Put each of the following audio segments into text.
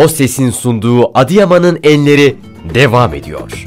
O sesin sunduğu Adıyaman'ın enleri devam ediyor.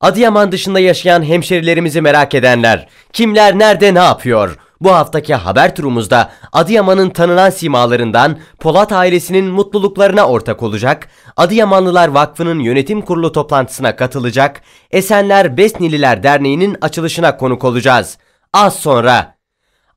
Adıyaman dışında yaşayan hemşerilerimizi merak edenler, kimler nerede ne yapıyor? Bu haftaki haber turumuzda Adıyaman'ın tanınan simalarından Polat ailesinin mutluluklarına ortak olacak, Adıyamanlılar Vakfı'nın yönetim kurulu toplantısına katılacak, Esenler Besnililer Derneği'nin açılışına konuk olacağız. Az sonra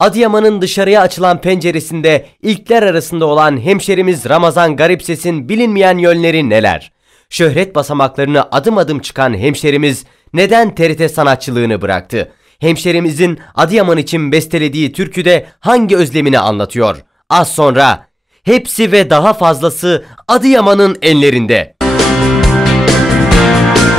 Adıyaman'ın dışarıya açılan penceresinde ilkler arasında olan hemşerimiz Ramazan Garipses'in bilinmeyen yönleri neler? Şöhret basamaklarını adım adım çıkan hemşerimiz neden TRT sanatçılığını bıraktı? Hemşerimizin Adıyaman için bestelediği türküde hangi özlemini anlatıyor? Az sonra hepsi ve daha fazlası Adıyaman'ın enlerinde.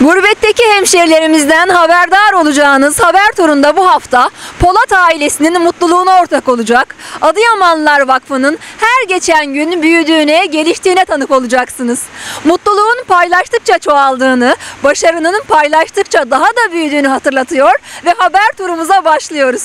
Gurbetteki hemşerilerimizden haberdar olacağınız haber turunda bu hafta Polat ailesinin mutluluğuna ortak olacak. Adıyamanlılar Vakfı'nın her geçen gün büyüdüğüne, geliştiğine tanık olacaksınız. Mutluluğun paylaştıkça çoğaldığını, başarının paylaştıkça daha da büyüdüğünü hatırlatıyor ve haber turumuza başlıyoruz.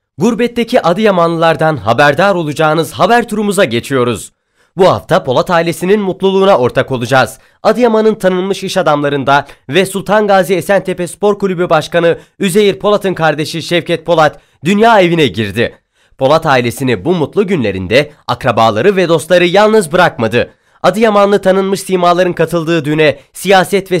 Gurbetteki Adıyamanlılardan haberdar olacağınız haber turumuza geçiyoruz. Bu hafta Polat ailesinin mutluluğuna ortak olacağız. Adıyaman'ın tanınmış iş adamlarında ve Sultan Gazi Esentepe Spor Kulübü Başkanı Üzeyir Polat'ın kardeşi Şevket Polat dünya evine girdi. Polat ailesini bu mutlu günlerinde akrabaları ve dostları yalnız bırakmadı. Adıyamanlı tanınmış simaların katıldığı düğüne siyaset ve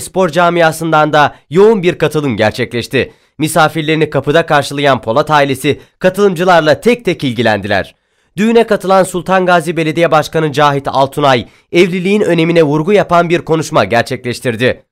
spor camiasından da yoğun bir katılım gerçekleşti. Misafirlerini kapıda karşılayan Polat ailesi katılımcılarla tek tek ilgilendiler. Düğüne katılan Sultan Gazi Belediye Başkanı Cahit Altunay, evliliğin önemine vurgu yapan bir konuşma gerçekleştirdi.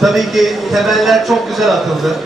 Tabii ki temeller çok güzel atıldı.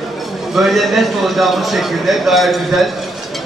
Böyle nest olacağımız şekilde gayet güzel.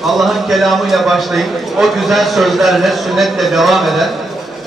Allah'ın kelamıyla başlayıp o güzel sözlerle, sünnetle devam eden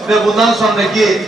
ve bundan sonraki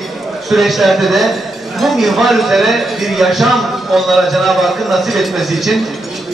süreçlerde de bu minval üzere bir yaşam onlara Cenab-ı Hakk'ın nasip etmesi için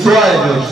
dua ediyoruz.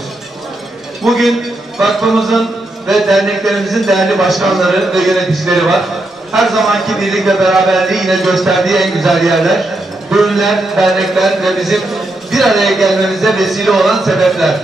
Bugün vakfımızın ve derneklerimizin değerli başkanları ve yöneticileri var. Her zamanki birlik ve beraberliği yine gösterdiği en güzel yerler. Düğünler, dernekler ve bizim bir araya gelmemize vesile olan sebepler.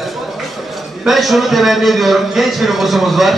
Ben şunu temenni ediyorum. Genç bir nüfusumuz var.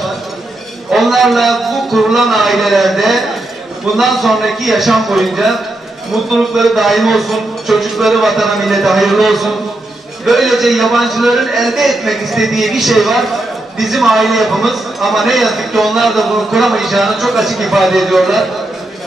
Onlarla bu kurulan ailelerde bundan sonraki yaşam boyunca mutlulukları daim olsun, çocukları vatana millete hayırlı olsun. Böylece yabancıların elde etmek istediği bir şey var. Bizim aile yapımız ama ne yazık ki onlar da bunu kuramayacağını çok açık ifade ediyorlar.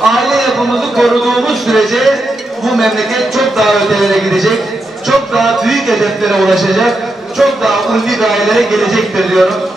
Aile yapımızı koruduğumuz sürece bu memleket çok daha ötelere gidecek, çok daha büyük hedeflere ulaşacak, çok daha ulvi gayelere gelecektir diyorum.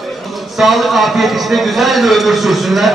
Sağlık, afiyet içinde güzel bir ömür sürsünler.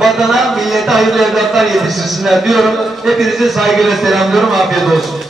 Vatana, millete hayırlı evlatlar yetiştirsinler diyorum. Hepinizi saygıyla selamlıyorum. Afiyet olsun.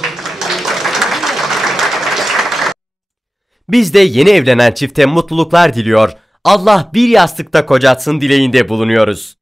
Biz de yeni evlenen çifte mutluluklar diliyor. Allah bir yastıkta kocatsın dileğinde bulunuyoruz.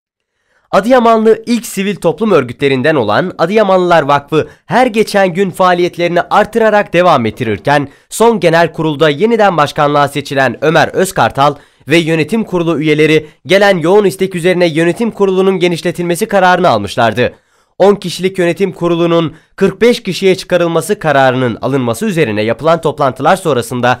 Adıyamanlı ilk sivil toplum örgütlerinden olan Adıyamanlılar Vakfı her geçen gün faaliyetlerini artırarak devam ettirirken son genel kurulda yeniden başkanlığa seçilen Ömer Özkartal ve yönetim kurulu üyeleri gelen yoğun istek üzerine yönetim kurulunun genişletilmesi kararını almışlardı. 10 kişilik yönetim kurulunun 45 kişiye çıkarılması kararının alınması üzerine yapılan toplantılar sonrasında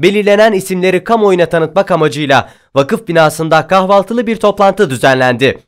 belirlenen isimleri kamuoyuna tanıtmak amacıyla vakıf binasında kahvaltılı bir toplantı düzenlendi.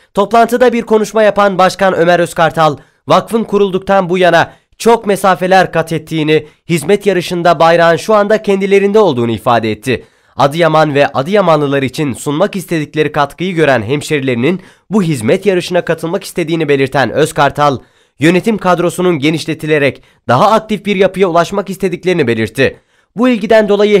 Toplantıda bir konuşma yapan Başkan Ömer Özkartal, vakfın kurulduktan bu yana çok mesafeler kat ettiğini, hizmet yarışında bayrağın şu anda kendilerinde olduğunu ifade etti. Adıyaman ve Adıyamanlılar için sunmak istedikleri katkıyı gören hemşerilerinin bu hizmet yarışına katılmak istediğini belirten Özkartal, yönetim kadrosunun genişletilerek daha aktif bir yapıya ulaşmak istediklerini belirtti. Bu ilgiden dolayı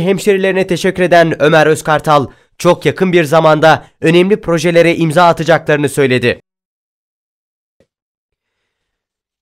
hemşerilerine teşekkür eden Ömer Özkartal, çok yakın bir zamanda önemli projelere imza atacaklarını söyledi.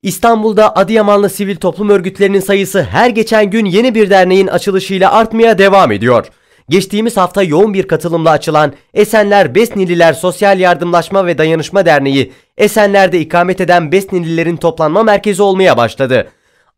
İstanbul'da Adıyamanlı sivil toplum örgütlerinin sayısı her geçen gün yeni bir derneğin açılışıyla artmaya devam ediyor. Geçtiğimiz hafta yoğun bir katılımla açılan Esenler Besnililer Sosyal Yardımlaşma ve Dayanışma Derneği, Esenler'de ikamet eden Besnililerin toplanma merkezi olmaya başladı.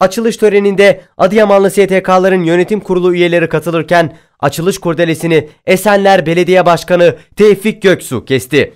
Açılış töreninde Adıyamanlı STK'ların yönetim kurulu üyeleri katılırken açılış kurdelesini Esenler Belediye Başkanı Tevfik Göksu kesti.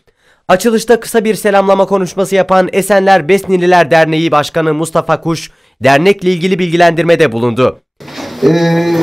Açılışta kısa bir selamlama konuşması yapan Esenler Besnililer Derneği Başkanı Mustafa Kuş, dernekle ilgili bilgilendirmede bulundu. Ee,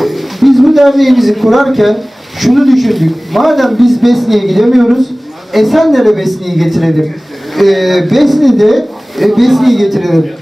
biz bu derneğimizi kurarken şunu düşündük. Madem biz Besni'ye gidemiyoruz, Esenler'e Besni'yi getirelim. Ee, Besni'de e, Besni'yi getirelim.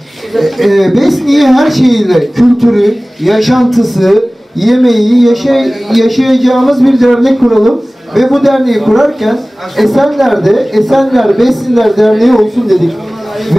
Ee, e, Besni'yi her şeyiyle, kültürü, yaşantısı, yemeği, yaşay yaşayacağımız bir dernek kuralım. Ve bu derneği kurarken Esenler'de Esenler Besniler Derneği olsun dedik.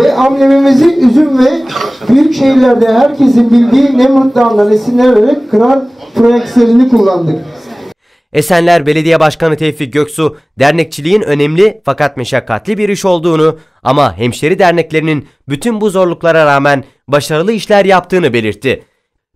Ve amblemimizi üzüm ve büyük şehirlerde herkesin bildiği Nemrut Dağı'ndan esinlenerek Kral Franksel'ini kullandık. Esenler Belediye Başkanı Tevfik Göksu, dernekçiliğin önemli fakat meşakkatli bir iş olduğunu ama hemşeri derneklerinin bütün bu zorluklara rağmen başarılı işler yaptığını belirtti.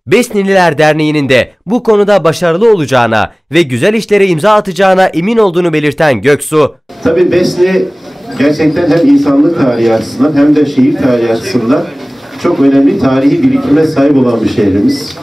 Besnililer Derneği'nin de bu konuda başarılı olacağına ve güzel işlere imza atacağına emin olduğunu belirten Göksu, Tabii Besni gerçekten hem insanlık tarihi açısından hem de şehir tarihi açısından çok önemli tarihi birikime sahip olan bir şehrimiz.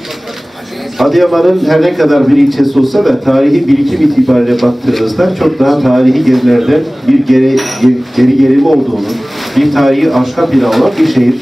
Adıyaman'ın her ne kadar bir ilçesi olsa da tarihi birikim itibariyle baktığınızda çok daha tarihi gerilerden bir geri, geri, geri gelimi olduğunu, bir tarihi arka planı olan bir şehir.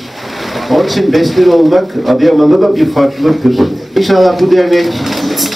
Onun için Besnili olmak Adıyaman'da da bir farklılıktır. İnşallah bu dernek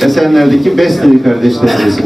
Esenler'deki Besnili kardeşlerimizin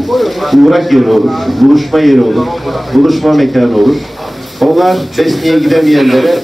uğrak yeri olur, buluşma yeri olur, buluşma mekanı olur. Onlar Besni'ye gidemeyenlere,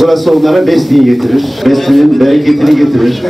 burası onlara Besni'yi getirir. Besni'nin bereketini getirir.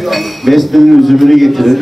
Besni'nin üzümünü getirir.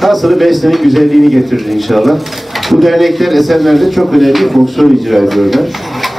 Hasılı Besni'nin güzelliğini getirir inşallah. Bu dernekler Esenler'de çok önemli fonksiyon icra ediyorlar.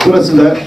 Burası da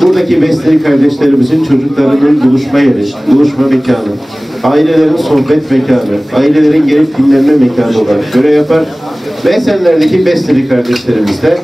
buradaki Besneli kardeşlerimizin çocuklarının buluşma yeri, buluşma mekanı, ailelerin sohbet mekanı, ailelerin gelip dinlenme mekanı olarak görev yapar. Ve Esenler'deki Besneli kardeşlerimiz de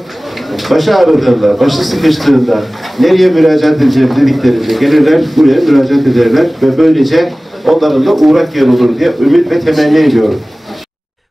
başı ağrıdığında, başı sıkıştığında nereye müracaat edeceğim dediklerinde gelirler, buraya müracaat ederler ve böylece onların da uğrak yer olur diye ümit ve temenni ediyorum.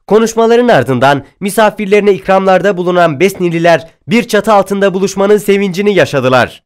Konuşmaların ardından misafirlerine ikramlarda bulunan Besnililer bir çatı altında buluşmanın sevincini yaşadılar.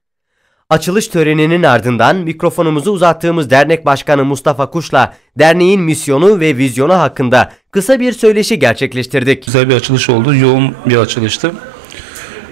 Açılış töreninin ardından mikrofonumuzu uzattığımız dernek başkanı Mustafa Kuş'la derneğin misyonu ve vizyonu hakkında kısa bir söyleşi gerçekleştirdik. Güzel bir açılış oldu. Yoğun bir açılıştı.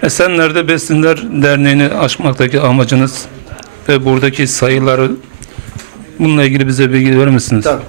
Esenler'de Besinler Derneği'ni açmaktaki amacınız ve buradaki sayıları bununla ilgili bize bilgi verir misiniz? Tabii.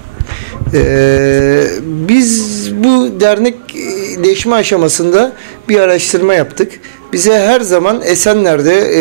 Ee, biz bu dernek e, değişme aşamasında bir araştırma yaptık. Bize her zaman Esenler'de e,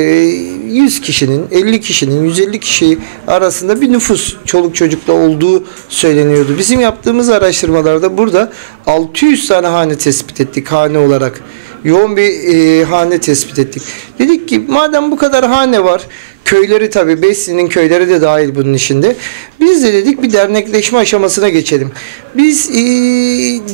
100 kişinin, 50 kişinin, 150 kişi arasında bir nüfus çoluk çocukla olduğu söyleniyordu. Bizim yaptığımız araştırmalarda burada 600 tane hane tespit ettik hane olarak. Yoğun bir e, hane tespit ettik. Dedik ki madem bu kadar hane var, köyleri tabii Besli'nin köyleri de dahil bunun içinde. Biz de dedik bir dernekleşme aşamasına geçelim. Biz e,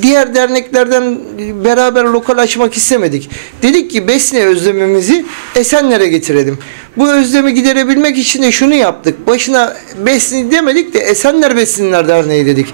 diğer derneklerden beraber lokal açmak istemedik. Dedik ki Besni özlemimizi Esenler'e getirelim. Bu özlemi giderebilmek için de şunu yaptık. Başına Besni demedik de Esenler Besniler Derneği dedik.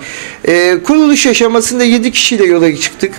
E, kuruluş aşamasında 7 kişiyle yola çıktık.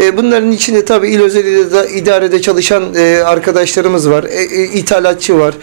E, Bunların içinde tabii il özel ida- idarede çalışan e, arkadaşlarımız var, e, ithalatçı var,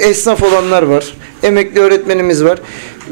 esnaf olanlar var, emekli öğretmenimiz var.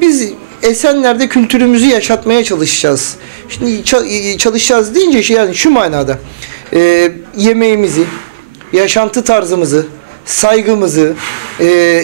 Biz Esenler'de kültürümüzü yaşatmaya çalışacağız. Şimdi ça- çalışacağız deyince şey yani şu manada yemeğimizi, yaşantı tarzımızı, saygımızı,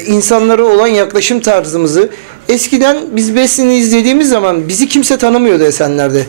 insanlara olan yaklaşım tarzımızı eskiden biz Besin'i izlediğimiz zaman bizi kimse tanımıyordu Esenler'de.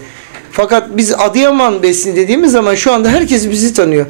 Fakat biz Adıyaman Besni dediğimiz zaman şu anda herkes bizi tanıyor.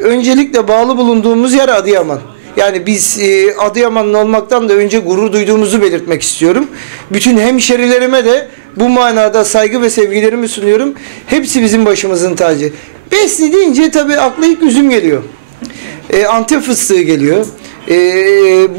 Öncelikle bağlı bulunduğumuz yer Adıyaman. Yani biz e, Adıyamanlı olmaktan da önce gurur duyduğumuzu belirtmek istiyorum. Bütün hemşerilerime de bu manada saygı ve sevgilerimi sunuyorum. Hepsi bizim başımızın tacı. Besni deyince tabii akla ilk üzüm geliyor. E, Antep fıstığı geliyor. E,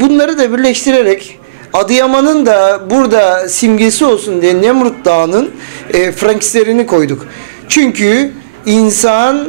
bunları da birleştirerek Adıyaman'ın da burada simgesi olsun diye Nemrut Dağı'nın e, Frankslerini koyduk. Çünkü insan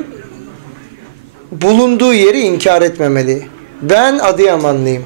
bulunduğu yeri inkar etmemeli. Ben Adıyamanlıyım.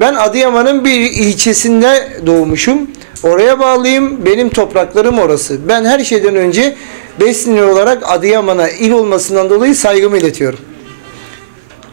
Ben Adıyaman'ın bir ilçesinde doğmuşum. Oraya bağlıyım. Benim topraklarım orası. Ben her şeyden önce Besnili olarak Adıyaman'a il olmasından dolayı saygımı iletiyorum.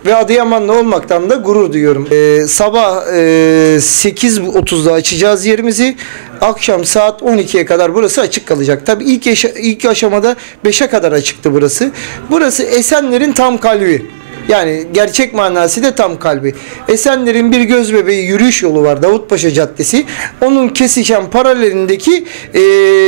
Ve Adıyamanlı olmaktan da gurur duyuyorum. Ee, sabah e, 8.30'da açacağız yerimizi. Akşam saat 12'ye kadar burası açık kalacak. Tabii ilk, ilk aşamada 5'e kadar açıktı burası. Burası Esenler'in tam kalbi. Yani gerçek manasıyla tam kalbi. Esenler'in bir göz bebeği yürüyüş yolu var. Davutpaşa Caddesi. Onun kesişen paralelindeki e,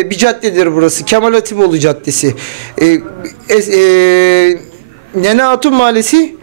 bir caddedir burası. Kemal Hatipoğlu Caddesi. E, e, Nene Hatun Mahallesi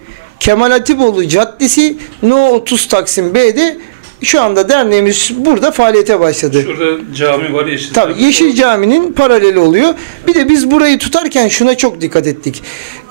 Kemal Hatipoğlu Caddesi No 30 Taksim B'de şu anda derneğimiz burada faaliyete başladı. Şurada cami var yeşil. Tabii Yeşil Cami'nin paraleli oluyor. Bir de biz burayı tutarken şuna çok dikkat ettik.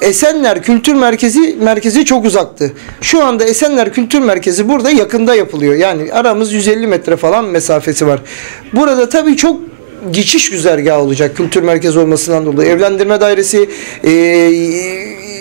Esenler Kültür Merkezi merkezi çok uzaktı. Şu anda Esenler Kültür Merkezi burada yakında yapılıyor. Yani aramız 150 metre falan mesafesi var. Burada tabii çok geçiş güzergahı olacak kültür merkezi olmasından dolayı. Evlendirme dairesi e,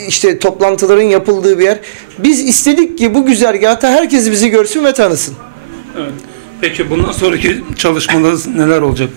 işte toplantıların yapıldığı bir yer. Biz istedik ki bu güzergahta herkes bizi görsün ve tanısın. Evet. Peki bundan sonraki çalışmalarınız neler olacak?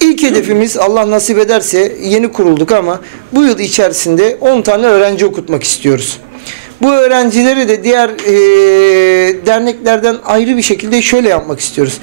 İlk hedefimiz Allah nasip ederse yeni kurulduk ama bu yıl içerisinde 10 tane öğrenci okutmak istiyoruz. Bu öğrencileri de diğer eee, derneklerden ayrı bir şekilde şöyle yapmak istiyoruz.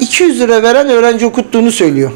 200 lira veren öğrenci okuttuğunu söylüyor.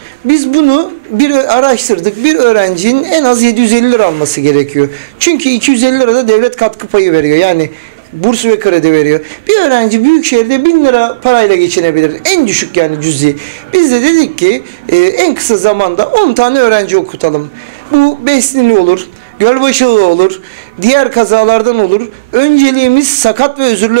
Biz bunu bir araştırdık. Bir öğrencinin en az 750 lira alması gerekiyor. Çünkü 250 lira da devlet katkı payı veriyor. Yani burs ve kredi veriyor. Bir öğrenci büyük şehirde 1000 lira parayla geçinebilir. En düşük yani cüzi. Biz de dedik ki e, en kısa zamanda 10 tane öğrenci okutalım. Bu Besnili olur, Gölbaşılı olur, diğer kazalardan olur. Önceliğimiz sakat ve özürlü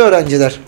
öğrenciler.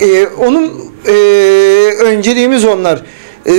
E, onun e, önceliğimiz onlar. E,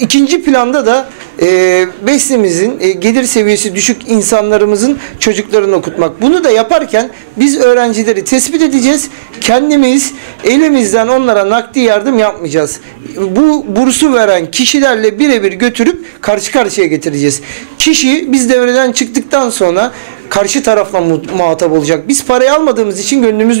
ikinci planda da e, beslemizin e, gelir seviyesi düşük insanlarımızın çocuklarını okutmak. Bunu da yaparken biz öğrencileri tespit edeceğiz. Kendimiz elimizden onlara nakdi yardım yapmayacağız. Bu bursu veren kişilerle birebir götürüp karşı karşıya getireceğiz. Kişi biz devreden çıktıktan sonra karşı tarafla mu- muhatap olacak. Biz parayı almadığımız için gönlümüz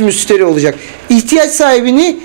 müsteri olacak. İhtiyaç sahibini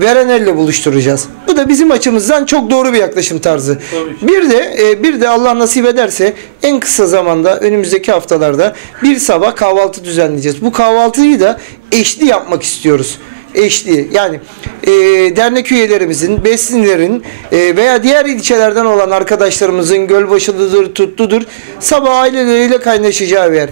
veren elle buluşturacağız. Bu da bizim açımızdan çok doğru bir yaklaşım tarzı. Bir de e, bir de Allah nasip ederse en kısa zamanda önümüzdeki haftalarda bir sabah kahvaltı düzenleyeceğiz. Bu kahvaltıyı da eşli yapmak istiyoruz. Eşli yani e, dernek üyelerimizin, besinlerin e, veya diğer ilçelerden olan arkadaşlarımızın Gölbaşılı'dır, Tutlu'dur sabah aileleriyle kaynaşacağı bir yer.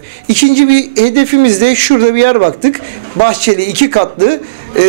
İkinci bir hedefimiz de şurada bir yer baktık. Bahçeli iki katlı e,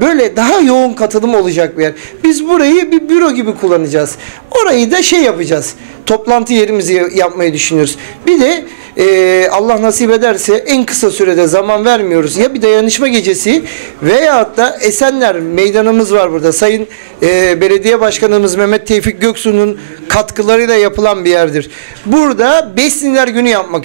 böyle daha yoğun katılım olacak bir yer. Biz burayı bir büro gibi kullanacağız. Orayı da şey yapacağız. Toplantı yerimizi yapmayı düşünüyoruz. Bir de e, Allah nasip ederse en kısa sürede zaman vermiyoruz. Ya bir dayanışma gecesi veyahut da Esenler meydanımız var burada. Sayın e, Belediye Başkanımız Mehmet Tevfik Göksu'nun katkılarıyla yapılan bir yerdir. Burada Besinler Günü yapmak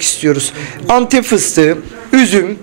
istiyoruz. Antep fıstığı, üzüm,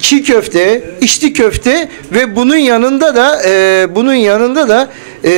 çiğ köfte, içli köfte ve bunun yanında da e, bunun yanında da e,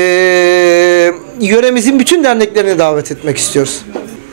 yöremizin bütün derneklerini davet etmek istiyoruz.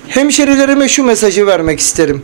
Hemşerilerime şu mesajı vermek isterim.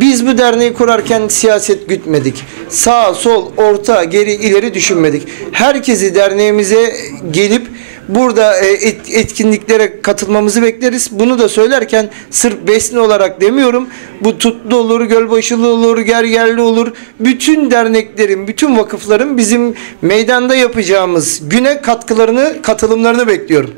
Biz bu derneği kurarken siyaset gütmedik. Sağ, sol, orta, geri, ileri düşünmedik. Herkesi derneğimize gelip burada e, et- etkinliklere katılmamızı bekleriz. Bunu da söylerken sırf besni olarak demiyorum. Bu Tutlu olur, Gölbaşılı olur, Gergerli olur. Bütün derneklerin, bütün vakıfların bizim meydanda yapacağımız güne katkılarını, katılımlarını bekliyorum.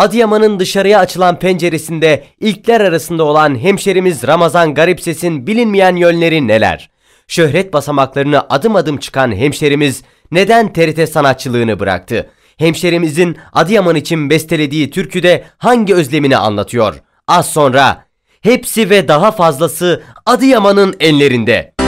Adıyaman'ın dışarıya açılan penceresinde ilkler arasında olan hemşerimiz Ramazan Garipses'in bilinmeyen yönleri neler? Şöhret basamaklarını adım adım çıkan hemşerimiz neden TRT sanatçılığını bıraktı? Hemşerimizin Adıyaman için bestelediği türküde hangi özlemini anlatıyor? Az sonra hepsi ve daha fazlası Adıyaman'ın enlerinde.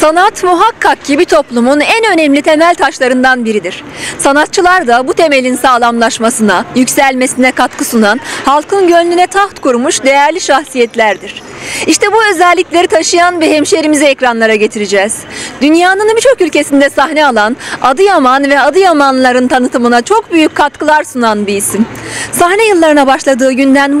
Sanat muhakkak ki bir toplumun en önemli temel taşlarından biridir. Sanatçılar da bu temelin sağlamlaşmasına, yükselmesine katkı sunan, halkın gönlüne taht kurmuş değerli şahsiyetlerdir. İşte bu özellikleri taşıyan bir hemşerimizi ekranlara getireceğiz. Dünyanın birçok ülkesinde sahne alan, Adıyaman ve Adıyamanlıların tanıtımına çok büyük katkılar sunan bir isim. Sahne yıllarına başladığı günden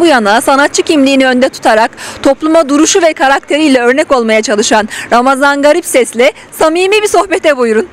bu yana sanatçı kimliğini önde tutarak topluma duruşu ve karakteriyle örnek olmaya çalışan Ramazan Garip Ses'le samimi bir sohbete buyurun.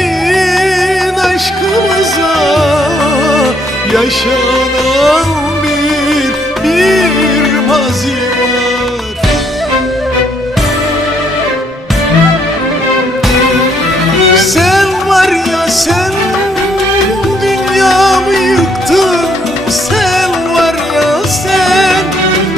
Şahit aşkımıza Yaşanan bir bir mazi var. Sen var ya sen dünyamı yıktın. Sen var ya sen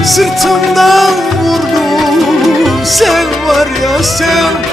sırtımdan vurdun. Sen var ya sen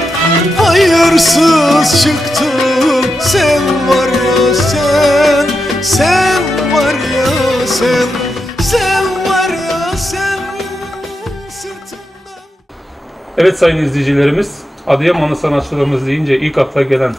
hayırsız çıktın Sen var ya sen Sen var ya sen Sen var ya sen sırtımdan Evet sayın izleyicilerimiz, Adıyamanlı sanatçılarımız deyince ilk akla gelen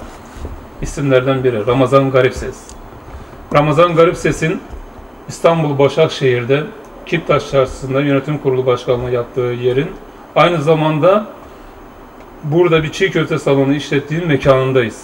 isimlerden biri Ramazan Garipses. Ramazan Garipses'in İstanbul Başakşehir'de Kiptaş Çarşısı'nda yönetim kurulu başkanlığı yaptığı yerin aynı zamanda burada bir çiğ köfte salonu işlettiğin mekanındayız.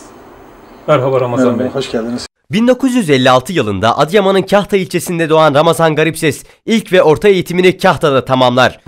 Merhaba Ramazan Bey. Merhaba, hoş geldiniz. 1956 yılında Adıyaman'ın Kahta ilçesinde doğan Ramazan Garipses ilk ve orta eğitimini Kahta'da tamamlar.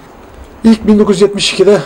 İlk 1972'de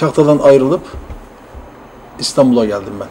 Kahta'dan ayrılıp İstanbul'a geldim ben.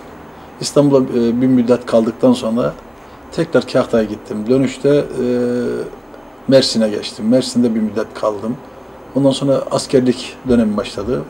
İstanbul'a e, bir müddet kaldıktan sonra tekrar Kahta'ya gittim. Dönüşte e, Mersin'e geçtim. Mersin'de bir müddet kaldım. Ondan sonra askerlik dönemi başladı.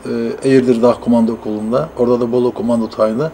E, Eğirdir Dağ Komando Okulu'nda, orada da Bolu Komando Tayında.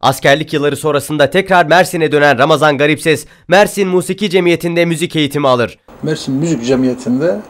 Askerlik yılları sonrasında tekrar Mersin'e dönen Ramazan Garipses, Mersin Musiki Cemiyeti'nde müzik eğitimi alır. Mersin Müzik Cemiyeti'nde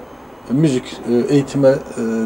müzik e, eğitime e,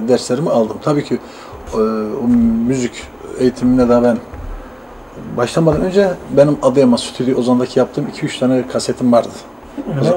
derslerimi aldım. Tabii ki e, o müzik eğitimine de ben başlamadan önce benim Adıyaman Stüdyo Ozan'daki yaptığım 2-3 tane kasetim vardı.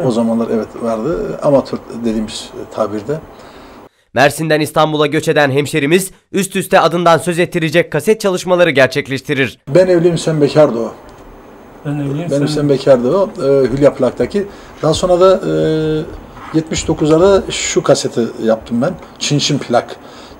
O, o zamanlar evet vardı. Amatör dediğimiz tabirde. Mersin'den İstanbul'a göç eden hemşerimiz üst üste adından söz ettirecek kaset çalışmaları gerçekleştirir. Ben evliyim sen bekardı o. Ben evliyim. Benim sen- sen bekardı o. E, Hülya Plak'taki. Daha sonra da e, 79'a da şu kaseti yaptım ben. Çin Çin Plak.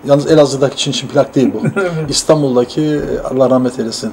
Yalnız Elazığ'daki Çin Çin Plak değil bu. İstanbul'daki e, Allah rahmet eylesin.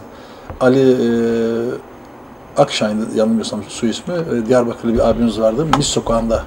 Ali e, Akşahin'di yanılmıyorsam su ismi. E, Diyarbakırlı bir abimiz vardı. Mis Sokağı'nda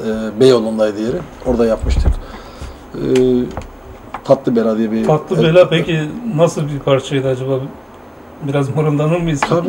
e, Beyoğlu'ndaydı yeri. Orada yapmıştık. E, Tatlı Bela diye bir... Tatlı Bela peki nasıl bir parçaydı acaba? Biraz mırıldanır mıyız? Tabii.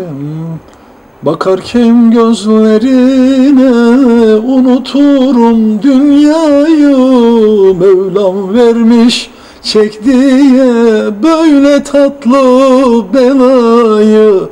Bakarken gözlerine unuturum dünyayı Mevlam vermiş çek diye böyle tatlı belayı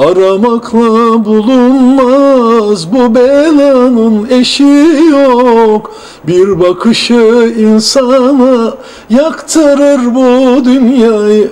Aramakla bulunmaz bu belanın eşi yok. Bir bakışı insana yaktırır bu dünyayı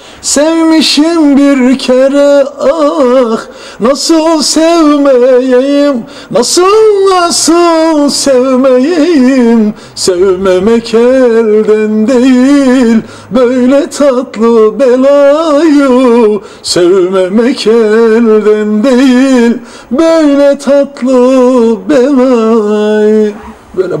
Sevmişim bir kere ah Nasıl sevmeyeyim Nasıl nasıl sevmeyeyim? Sevmemek elden değil Böyle tatlı belayı. Sevmemek elden değil Böyle tatlı belayı Böyle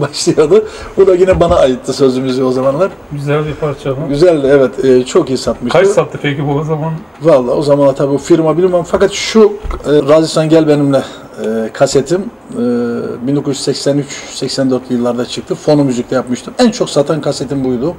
başlıyordu. Bu da yine bana aitti sözümüzü o zamanlar. Güzel bir parça ama. Güzeldi evet. e, çok iyi satmıştı. Kaç sattı peki bu o zaman? Valla o zaman tabii firma bilmem fakat şu e, Razı Gel benimle e, kasetim e, 1983-84 yıllarda çıktı. Fonu müzikte yapmıştım. En çok satan kasetim buydu.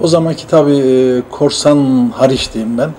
O zamanki tabii e, Korsan hariç diyeyim ben.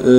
E,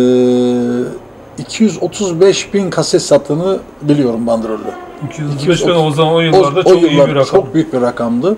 235 bin kaset sattığını biliyorum bandrollü. 235 bin o zaman o yıllarda O- o çok iyi yıllar bir rakam. Çok büyük bir rakamdı.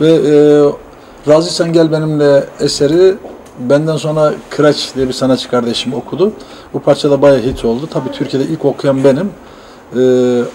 Ve e, Razi Sen Gel benimle eseri benden sonra Kıraç diye bir sanatçı kardeşim okudu. Bu parça da bayağı hit oldu. Tabii Türkiye'de ilk okuyan benim. E,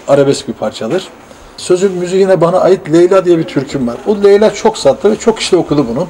arabesk bir parçadır. Sözün müziğine bana ait Leyla diye bir türküm var. O Leyla çok sattı ve çok kişi de okudu bunu.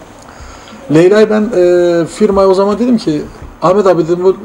Leyla'yı ben e, firmaya o zaman dedim ki Ahmet abi dedim bu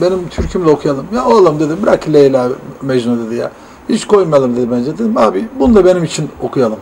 benim türkümle okuyalım. Ya oğlum dedim bırak Leyla Mecnun dedi ya. Hiç koymayalım dedi bence. Dedim abi bunu da benim için okuyalım.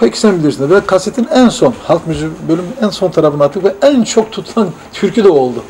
Peki sen bilirsin. Ve kasetin en son, halk müziği bölümünün en son tarafına attık ve en çok tutulan türkü de oldu.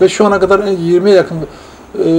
Ve şu ana kadar en 20'ye yakın e,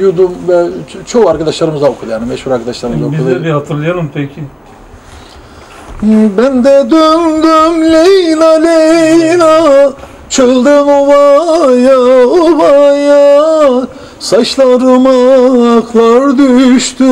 yudum ve ço- çoğu arkadaşlarımız da okudu yani meşhur arkadaşlarımız da Biz okudu. de bir hatırlayalım peki. Ben de döndüm Leyla Leyla Çölden ovaya ovaya Saçlarıma aklar düştü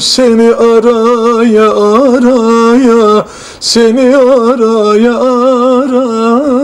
Seni araya araya Seni araya araya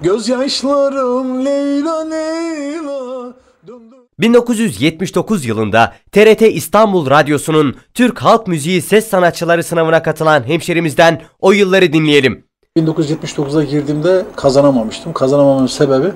Gözyaşlarım Leyla Leyla Döndüm 1979 yılında TRT İstanbul Radyosu'nun Türk Halk Müziği Ses Sanatçıları sınavına katılan hemşerimizden o yılları dinleyelim. 1979'a girdiğimde kazanamamıştım. Kazanamamamın sebebi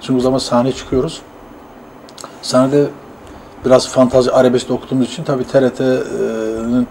çünkü o zaman sahneye çıkıyoruz. Sahnede biraz fantazi arabesk okuduğumuz için tabii TRT'nin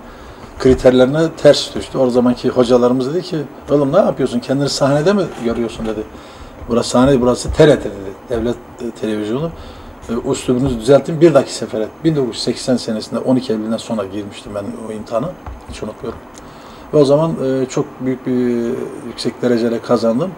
kriterlerine ters düştü. O zamanki hocalarımız dedi ki oğlum ne yapıyorsun kendini sahnede mi görüyorsun dedi. Burası sahne burası TRT dedi. Devlet e, televizyonu. E, Üslubunuzu düzeltin bir dahaki sefere. 1980 senesinde 12 Eylül'den sonra girmiştim ben o imtihana. Hiç unutmuyorum. Ve o zaman e, çok büyük bir yüksek dereceyle kazandım.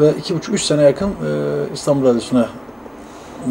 Ve iki buçuk, üç sene yakın e, İstanbul Radyosu'na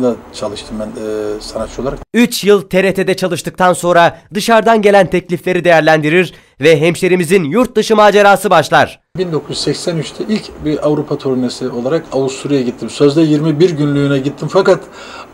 da çalıştım ben e, sanatçı olarak. 3 yıl TRT'de çalıştıktan sonra dışarıdan gelen teklifleri değerlendirir ve hemşerimizin yurt dışı macerası başlar. 1983'te ilk bir Avrupa turnesi olarak Avusturya'ya gittim. Sözde 21 günlüğüne gittim fakat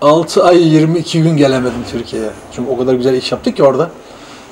6 ay 22 gün gelemedim Türkiye'ye. Çünkü o kadar güzel iş yaptık ki orada.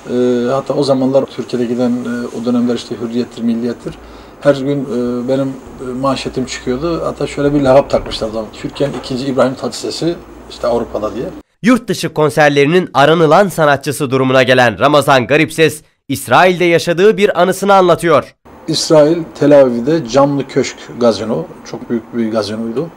Ee, hatta o zamanlar Türkiye'de giden e, o dönemler işte hürriyettir, milliyettir. Her gün e, benim e, manşetim çıkıyordu. Hatta şöyle bir lakap takmışlar zaman. Türkiye'nin ikinci İbrahim Tatlıses'i işte Avrupa'da diye. Yurt dışı konserlerinin aranılan sanatçısı durumuna gelen Ramazan Garipses, İsrail'de yaşadığı bir anısını anlatıyor. İsrail, Tel Aviv'de Camlı Köşk gazino, çok büyük bir gazinoydu.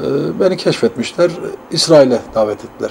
Ee, beni keşfetmişler, İsrail'e davet ettiler.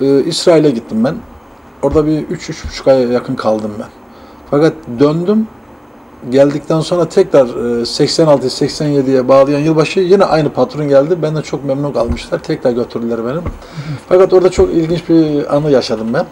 Ee, İsrail'e gittim ben. Orada bir 3-3,5 aya yakın kaldım ben. Fakat döndüm, geldikten sonra tekrar e, 86-87'ye bağlayan yılbaşı yine aynı patron geldi. Benden çok memnun kalmışlar. Tekrar götürdüler beni. Fakat orada çok ilginç bir anı yaşadım ben.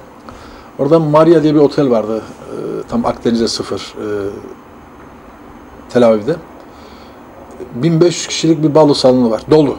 Orada Maria diye bir otel vardı. e, Tam Akdeniz'e sıfır. e, Tel Aviv'de. 1500 kişilik bir balo salonu var. Dolu.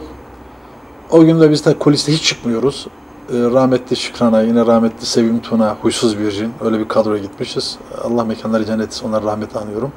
O gün de biz de kuliste hiç çıkmıyoruz. E, Rahmetli Şükran'a, yine rahmetli Sevim Tuna, Huysuz Bircin. Öyle bir kadroya gitmişiz. Allah mekanları cennet. Onlara rahmet anıyorum.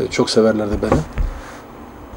E, Çok severlerdi beni.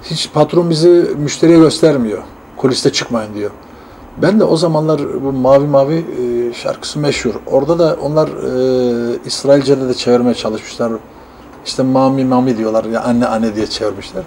Hiç patron bizi müşteriye göstermiyor. Kuliste çıkmayın diyor. Ben de o zamanlar bu Mavi Mavi e, şarkısı meşhur. Orada da onlar e, İsrailce'de de çevirmeye çalışmışlar. İşte Mami Mami diyorlar ya anne anne diye çevirmişler.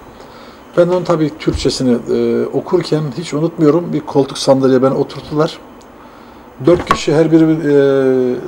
Ben onun tabii Türkçesini e, okurken hiç unutmuyorum bir koltuk sandalyeye ben oturttular. Dört kişi her biri e,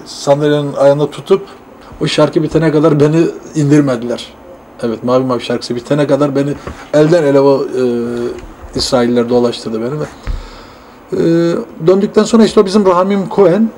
sandalyenin ayağında tutup o şarkı bitene kadar beni indirmediler. Evet Mavi Mavi şarkısı bitene kadar beni elden ele o e, İsrailler dolaştırdı beni ve ee, döndükten sonra işte o bizim Rahimim Cohen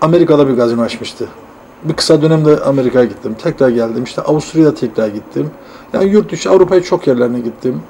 Amerika'da bir gazino açmıştı. Bir kısa dönemde Amerika'ya gittim. Tekrar geldim. İşte Avusturya'da tekrar gittim. Yani yurt dışı Avrupa'ya çok yerlerine gittim.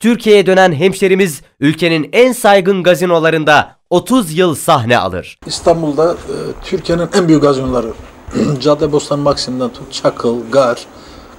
Türkiye'ye dönen hemşerimiz ülkenin en saygın gazinolarında 30 yıl sahne alır. İstanbul'da e, Türkiye'nin en büyük gazinoları. Caddebostan Maksim'den tut Çakıl, Gar,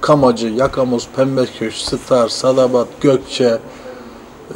Kamacı, Yakamoz, Pembeköy, Star, Sadabat, Gökçe,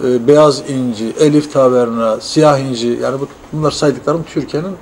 e, Beyaz İnci, Elif Taverna, Siyah İnci yani bu, bunlar saydıklarım Türkiye'nin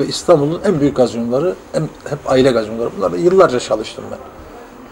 ve İstanbul'un en büyük gazinoları, en, hep aile gazinoları. Bunlarda yıllarca çalıştım ben.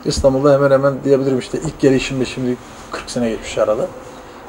İstanbul'da hemen hemen diyebilirim işte ilk gelişimde şimdi 40 sene geçmiş arada.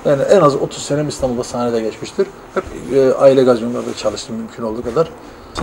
Yani en az 30 senem İstanbul'da sahnede geçmiştir. Hep e, aile gazinolarda çalıştım mümkün olduğu kadar.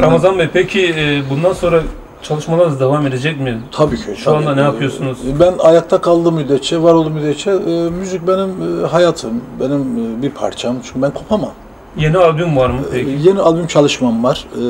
Ramazan Bey peki e, bundan sonra çalışmalarınız devam edecek mi? Tabii ki. Şu tabii. anda ne yapıyorsunuz? Ben ayakta kaldığım müddetçe, var olduğum müddetçe e, müzik benim e, hayatım, benim e, bir parçam. Çünkü ben kopamam. Yeni albüm var mı E, peki? Yeni albüm çalışmam var. E,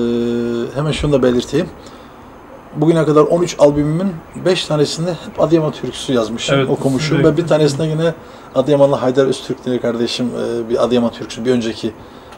hemen şunu da belirteyim. Bugüne kadar 13 albümümün 5 tanesinde hep Adıyaman türküsü yazmışım, Evet, okumuşum sürekli. ve bir tanesinde yine Adıyamanlı Haydar Öztürk diye kardeşim e, bir Adıyaman türküsü bir önceki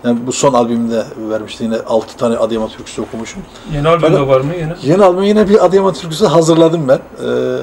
yani bu son albümde vermişti yine 6 tane Adıyaman türküsü okumuşum. Yeni albüm de Fakat- var mı yeni? Yeni albüme yine bir Adıyaman türküsü hazırladım ben. Ee,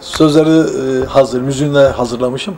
sözleri e, hazır, müziğini de hazırlamışım.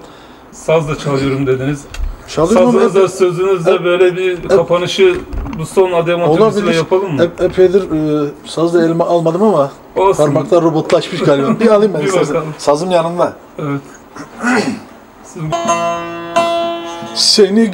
Sazla çalıyorum dediniz. Çalıyorum ama Sazınızda, hep, sözünüzde böyle bir kapanışı bu son olabilir. yapalım mı? Hep, epeydir e, sazda elime almadım ama Olsun. parmaklar robotlaşmış galiba. Bir alayım ben Bir sazı. bakalım. Sazım yanımda. Evet. Seni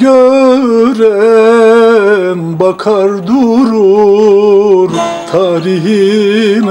gören bakar durur tarihine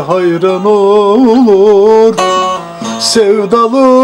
hayran olur Sevdalılar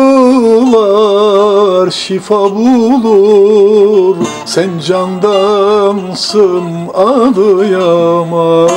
şifa bulur. Sen candansın Adıyaman.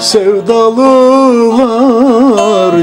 Sevdalılar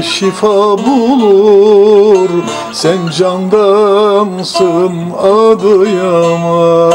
şifa bulur. Sen candansın Adıyaman.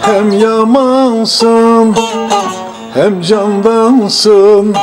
Hem yamansın hem candansın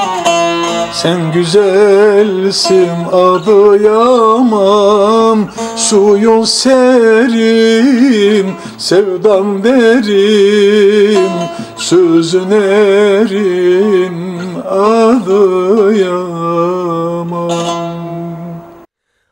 sen güzelsin adı yaman. Suyun serin Sevdam derin. Sözün erin Adı yaman.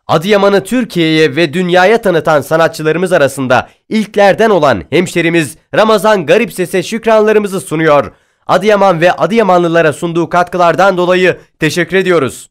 Adıyaman'ı Türkiye'ye ve dünyaya tanıtan sanatçılarımız arasında ilklerden olan hemşerimiz Ramazan Garip Ses'e şükranlarımızı sunuyor. Adıyaman ve Adıyamanlılara sunduğu katkılardan dolayı teşekkür ediyoruz.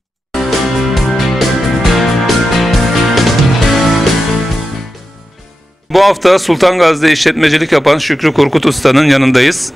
Bu hafta Sultan Gazi'de işletmecilik yapan Şükrü Korkut Usta'nın yanındayız.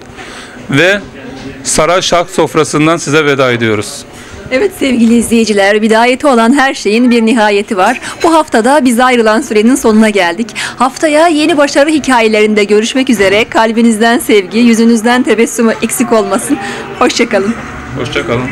Ve Saray Şark sofrasından size veda ediyoruz. Evet sevgili izleyiciler, bidayeti olan her şeyin bir nihayeti var. Bu haftada bize ayrılan sürenin sonuna geldik. Haftaya yeni başarı hikayelerinde görüşmek üzere. Kalbinizden sevgi, yüzünüzden tebessüm eksik olmasın. Hoşçakalın. Hoşçakalın.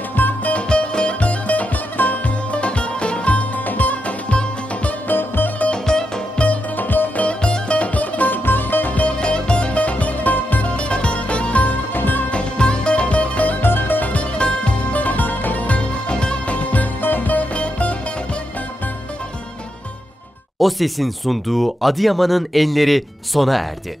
O sesin sunduğu Adıyaman'ın enleri sona erdi.